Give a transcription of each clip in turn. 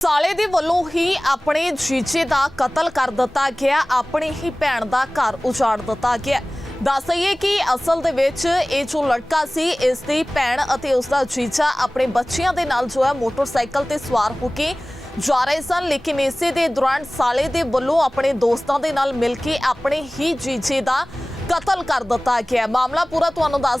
ਸਾਲੇ ਦੇ ਵੱਲੋਂ ਹੀ ਆਪਣੇ ਜੀਜੇ ਦਾ ਕਤਲ ਕਰ ਦਿੱਤਾ ਗਿਆ, ਆਪਣੀ ਹੀ ਭੈਣ ਦਾ ਘਰ ਉਜਾੜ ਦਿੱਤਾ ਗਿਆ। ਦੱਸ ਦੱਸਈਏ ਕਿ ਅਸਲ ਦੇ ਵਿੱਚ ਇਹ ਜੋ ਲੜਕਾ ਸੀ, ਇਸ ਦੀ ਭੈਣ ਅਤੇ ਉਸ ਦਾ ਜੀਜਾ ਆਪਣੇ ਬੱਚਿਆਂ ਦੇ ਨਾਲ ਜੋ ਹੈ ਮੋਟਰਸਾਈਕਲ ਤੇ ਸਵਾਰ ਹੋ ਕੇ ਜਾ ਰਹੇ ਸਨ, ਲੇਕਿਨ ਇਸੇ ਦੇ ਦੌਰਾਨ ਸਾਲੇ ਦੇ ਵੱਲੋਂ ਆਪਣੇ ਦੋਸਤਾਂ ਦੇ ਨਾਲ ਮਿਲ ਕੇ ਆਪਣੇ ਹੀ ਜੀਜੇ ਦਾ ਕਤਲ ਕਰ ਦਿੱਤਾ ਗਿਆ ਮਾਮਲਾ ਪੂਰਾ ਤੁਹਾਨੂੰ ਦੱਸ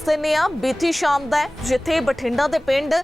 ਦਿੰਨੇ ਆ ਬੀਤੀ ਸ਼ਾਮ ਦਾ ਜਿੱਥੇ ਬਠਿੰਡਾ ਦੇ ਪਿੰਡ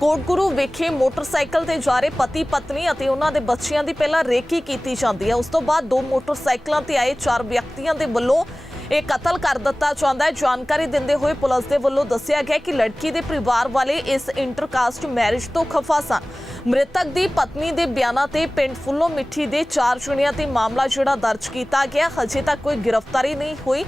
ਕੋਟਗੁਰੂ ਵਿਖੇ ਮੋਟਰਸਾਈਕਲ ਤੇ ਜਾ ਰਹੇ ਪਤੀ ਪਤਨੀ ਅਤੇ ਉਹਨਾਂ ਦੇ ਬੱਚਿਆਂ ਦੀ ਪਹਿਲਾਂ ਰੇਕੀ ਕੀਤੀ ਜਾਂਦੀ ਹੈ। ਉਸ ਤੋਂ ਬਾਅਦ ਦੋ ਮੋਟਰਸਾਈਕਲਾਂ ਤੇ ਆਏ ਚਾਰ ਵਿਅਕਤੀਆਂ ਦੇ ਵੱਲੋਂ ਇਹ ਕਤਲ ਕਰ ਦਿੱਤਾ ਜਾਂਦਾ ਹੈ। ਜਾਣਕਾਰੀ ਦਿੰਦੇ ਹੋਏ ਪੁਲਿਸ ਦੇ ਵੱਲੋਂ ਦੱਸਿਆ ਗਿਆ ਕਿ ਲੜਕੀ ਦੇ ਪਰਿਵਾਰ ਵਾਲੇ ਇਸ ਇੰਟਰਕਾਸਟ ਮੈਰਿਜ ਤੋਂ ਖਫਾ ਸਨ। ਮ੍ਰਿਤਕ ਦੀ ਪਤਨੀ ਦੇ ਬਿਆਨਾਂ ਤੇ ਪਿੰਡ ਫੁੱਲੋ ਮਿੱਠੀ ਦੇ ਚਾਰ ਜਣਿਆਂ ਤੇ ਮਾਮਲਾ ਜਿਹੜਾ ਦਰਜ ਕੀਤਾ ਗਿਆ ਹਜੇ ਤੱਕ ਕੋਈ ਗ੍ਰਿਫਤਾਰੀ ਨਹੀਂ ਹੋਈ।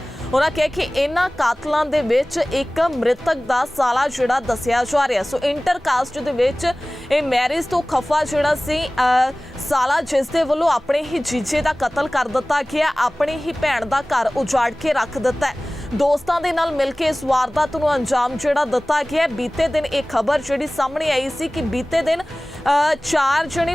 ਉਹਨਾਂ ਕਿਹਾ ਕਿ ਇਹਨਾਂ ਕਾਤਲਾਂ ਦੇ ਵਿੱਚ ਇੱਕ ਮ੍ਰਿਤਕ ਦਾ ਸਾਲਾ ਜਿਹੜਾ ਦੱਸਿਆ ਜਾ ਰਿਹਾ। ਸੋ ਇੰਟਰਕਾਸਟ ਦੇ ਵਿੱਚ ਇਹ ਮੈਰਿਜ ਤੋਂ ਖਫਾ ਜਿਹੜਾ ਸੀ ਅਹ, ਸਾਲਾ ਜਿਸ ਦੇ ਵੱਲੋਂ ਆਪਣੇ ਹੀ ਜੀਜੇ ਦਾ ਕਤਲ ਕਰ ਦਿੱਤਾ ਗਿਆ ਆਪਣੀ ਹੀ ਭੈਣ ਦਾ ਘਰ ਉਜਾੜ ਕੇ ਰੱਖ ਦਿੱਤਾ ਹੈ। ਦੋਸਤਾਂ ਦੇ ਨਾਲ ਮਿਲ ਕੇ ਇਸ ਵਾਰਦਾਤ ਨੂੰ ਅੰਜਾਮ ਜਿਹੜਾ ਦਿੱਤਾ ਗਿਆ ਬੀਤੇ ਦਿਨ ਇਹ ਖਬਰ ਜਿਹੜੀ ਸਾਹਮਣੇ ਆਈ ਸੀ ਕਿ ਬੀਤੇ ਦਿਨ ਅਹ, ਚਾਰ ਜਣੇ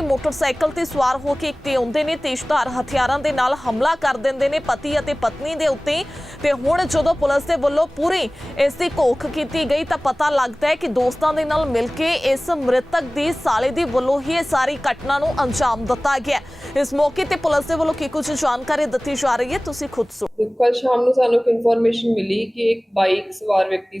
ਮੋਟਰਸਾਈਕਲ ਤੇ ਸਵਾਰ ਹੋ ਕੇ ਇੱਕ ਤੇ ਆਉਂਦੇ ਨੇ ਤੇਜ਼ਧਾਰ ਹਥਿਆਰਾਂ ਦੇ ਨਾਲ ਹਮਲਾ ਕਰ ਦਿੰਦੇ ਨੇ ਪਤੀ ਅਤੇ ਪਤਨੀ ਦੇ ਉੱਤੇ। ਤੇ ਹੁਣ ਜਦੋਂ ਪੁਲਿਸ ਦੇ ਵੱਲੋਂ ਪੂਰੀ ਇਸ ਦੀ ਘੋਖ ਕੀਤੀ ਗਈ ਤਾਂ ਪਤਾ ਲੱਗਦਾ ਹੈ ਕਿ ਦੋਸਤਾਂ ਦੇ ਨਾਲ ਮਿਲ ਕੇ ਇਸ ਮ੍ਰਿਤਕ ਦੀ ਸਾਲੇ ਦੀ ਵੱਲੋਂ ਹੀ ਇਹ ਸਾਰੀ ਘਟਨਾ ਨੂੰ ਅੰਜਾਮ ਦਿੱਤਾ ਗਿਆ ਇਸ ਮੌਕੇ ਤੇ ਪੁਲਿਸ ਦੇ ਵੱਲੋਂ ਕੀ ਕੁਝ ਜਾਣਕਾਰੀ ਦਿੱਤੀ ਜਾ ਰਹੀ ਹੈ ਤੁਸੀਂ ਖੁਦ ਸੁਣੋ। ਕੱਲ ਸ਼ਾਮ ਨੂੰ ਸਾਨੂੰ ਇੱਕ ਇਨਫੋਰਮੇਸ਼ਨ ਮਿਲੀ ਕਿ ਇੱਕ ਬਾਈਕ ਸਵਾਰ ਵਿਅਕਤੀ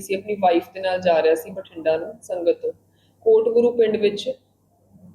ਸੀ, ਆਪਣੀ ਵਾਈਫ ਦੇ ਨਾਲ ਜਾ ਰਿਹਾ ਸੀ ਬਠਿੰਡਾ ਨੂੰ, ਸੰਗਤ ਤੋਂ। ਕੋਟਗੁਰੂ ਪਿੰਡ ਵਿੱਚ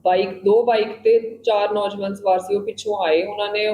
ਬਾਈਕ ਦੋ ਬਾਈਕ ਤੇ ਚਾਰ ਨੌਜਵਾਨ ਸਵਾਰ ਸੀ, ਉਹ ਪਿੱਛੋਂ ਆਏ। ਉਹਨਾਂ ਨੇ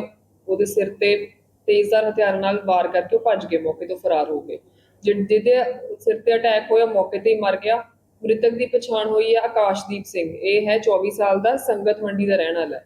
ਉਹਦੇ ਸਿਰ ਤੇ ਤੇਜ਼ਧਾਰ ਹਥਿਆਰ ਨਾਲ ਵਾਰ ਕਰਕੇ ਉਹ ਭੱਜ ਗਏ, ਮੌਕੇ ਤੋਂ ਫਰਾਰ ਹੋ ਗਏ। ਜਿਹ- ਜਿਹਦੇ ਸਿਰ ਤੇ ਅਟੈਕ ਹੋਇਆ, ਮੌਕੇ ਤੇ ਹੀ ਮਰ ਗਿਆ। ਮ੍ਰਿਤਕ ਦੀ ਪਛਾਣ ਹੋਈ ਹੈ ਆਕਾਸ਼ਦੀਪ ਸਿੰਘ। ਇਹ ਹੈ 24 ਸਾਲ ਦਾ ਸੰਗਤ ਮੰਡੀ ਦਾ ਰਹਿਣ ਵਾਲਾ ਹੈ।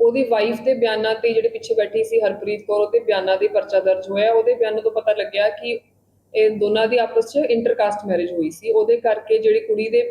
ਉਹਦੀ ਵਾਈਫ ਦੇ ਬਿਆਨਾਂ ਤੇ ਜਿਹੜੇ ਪਿੱਛੇ ਬੈਠੀ ਸੀ ਹਰਪ੍ਰੀਤ ਕੌਰ ਉਹਦੇ ਬਿਆਨਾਂ ਦੇ ਪਰਚਾ ਦਰਜ ਹੋਇਆ। ਉਹਦੇ ਬਿਆਨਾਂ ਤੋਂ ਪਤਾ ਲੱਗਿਆ ਕਿ ਇਹ ਦੋਨਾਂ ਦੀ ਆਪਸ 'ਚ ਇੰਟਰਕਾਸਟ ਮੈਰਿਜ ਹੋਈ ਸੀ। ਉਹਦੇ ਕਰਕੇ ਜਿਹੜੀ ਕੁੜੀ ਦੇ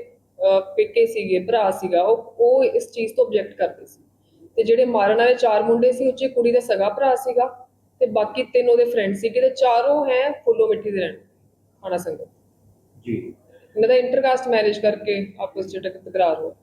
ਪੇਕੇ ਸੀਗੇ ਭਰਾ ਸੀਗਾ ਉਹ ਉਹ ਇਸ ਚੀਜ਼ ਤੋਂ ਆਬਜੈਕਟ ਕਰਦੇ ਸੀ। ਤੇ ਜਿਹੜੇ ਮਾਰਨ ਵਾਲੇ ਚਾਰ ਮੁੰਡੇ ਸੀ ਉਹ 'ਚ ਕੁੜੀ ਦਾ ਸਗਾ ਭਰਾ ਸੀਗਾ ਤੇ ਬਾਕੀ ਤਿੰਨ ਉਹਦੇ ਫਰੈਂਡ ਸੀਗੇ ਤੇ ਚਾਰੋਂ ਹੈ ਫੁੱਲੋ ਮਿੱਠੀ ਦੇ ਰਹਿਣ। ਖਾਣਾ ਸੰਗਤ। ਜੀ। ਇਹਨਾਂ ਦਾ ਇੰਟਰਕਾਸਟ ਮੈਰਿਜ ਕਰਕੇ ਆਪਸ 'ਚ ਟਕ- ਤਕਰਾਰ ਹੋਇਆ।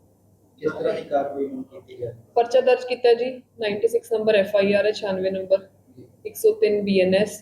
ਕਿਸ ਤਰ੍ਹਾਂ ਦੀ ਕਾਰਵਾਈ ਹੁਣ ਕੀਤੀ ਜਾ ਰਹੀ ਪਰਚਾ ਦਰਜ ਕੀਤਾ ਜੀ 96 ਨੰਬਰ ਐਫ ਆਈ ਆਰ ਹੈ 96 ਨੰਬਰ 103 ਬੀ ਐਨ ਐਸ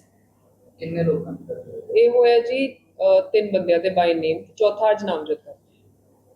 ਕਿੰਨੇ ਲੋਕਾਂ ਦੀ ਕਾਰਵਾਈ? ਇਹ ਹੋਇਆ ਜੀ ਅਹ, ਤਿੰਨ ਬੰਦਿਆਂ ਦੇ ਬਾਈ ਨੇਮ ਚੌਥਾ ਅੱਜ ਨਾਮਜ਼ਦ ਹੈ।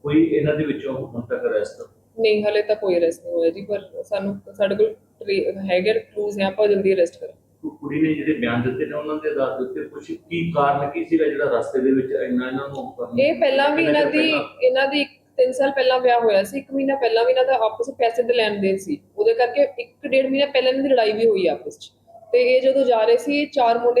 ਕੋਈ ਇਹਨਾਂ ਦੇ ਵਿੱਚੋਂ ਹੁਣ ਤੱਕ ਅਰੈਸਟ ਨਹੀਂ ਹਲੇ ਤੱਕ ਕੋਈ ਅਰੈਸਟ ਨਹੀਂ ਹੋਇਆ ਜੀ ਪਰ ਸਾਨੂੰ ਸਾਡੇ ਕੋਲ ਟਰੇ- ਹੈਗੇ ਕਲੂਜ਼ ਹੈ ਆਪਾਂ ਜਲਦੀ ਅਰੈਸਟ ਕਰਾਂਗੇ। ਕੁੜੀ ਨੇ ਜਿਹੜੇ ਬਿਆਨ ਦਿੱਤੇ ਨੇ ਉਹਨਾਂ ਦੇ ਆਧਾਰ ਦੇ ਉੱਤੇ ਕੁਝ ਕੀ ਕਾਰਨ ਕੀ ਸੀਗਾ ਜਿਹੜਾ ਰਸਤੇ ਦੇ ਵਿੱਚ ਇੰਨਾ ਇਹਨਾਂ ਨੂੰ ਇਹ ਪਹਿਲਾਂ ਵੀ ਇਹਨਾਂ ਦੀ? ਇਹਨਾਂ ਦੀ 3 ਸਾਲ ਪਹਿਲਾਂ ਵਿਆਹ ਹੋਇਆ ਸੀ 1 ਮਹੀਨਾ ਪਹਿਲਾਂ ਵੀ ਇਹਨਾਂ ਦਾ ਆਪਸ ਵਿੱਚ ਪੈਸੇ ਦੇ ਲੈਣ ਦੇਣ ਸੀ। ਉਹਦੇ ਕਰਕੇ 1.5 ਮਹੀਨਾ ਪਹਿਲਾਂ ਇਹਨਾਂ ਦੀ ਲੜਾਈ ਵੀ ਹੋਈ ਆਪਸ ਵਿੱਚ। ਤੇ ਇਹ ਜਦੋਂ ਜਾ ਰਹੇ ਸੀ ਚਾਰ ਮੁੰਡੇ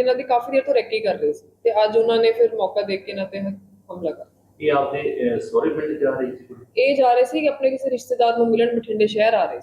ਇਹਨਾਂ ਦੀ ਕਾਫੀ ਦੇਰ ਤੋਂ ਰੈਕੀ ਕਰ ਰਹੇ ਸੀ ਤੇ ਅੱਜ ਉਹਨਾਂ ਨੇ ਫਿਰ ਮੌਕਾ ਦੇਖ ਕੇ ਇਹਨਾਂ ਤੇ ਹਮਲਾ ਕਰ ਇਹ ਆਪਦੇ ਸਹੁਰੇ ਪਿੰਡ ਜਾ ਰਹੀ ਸੀ ਇਹ ਜਾ ਰਹੇ ਸੀ ਕਿ ਆਪਣੇ ਕਿਸੇ ਰਿਸ਼ਤੇਦਾਰ ਨੂੰ ਮਿਲਣ ਬਠਿੰਡੇ ਸ਼ਹਿਰ ਆ ਰਹੇ ਸੀ।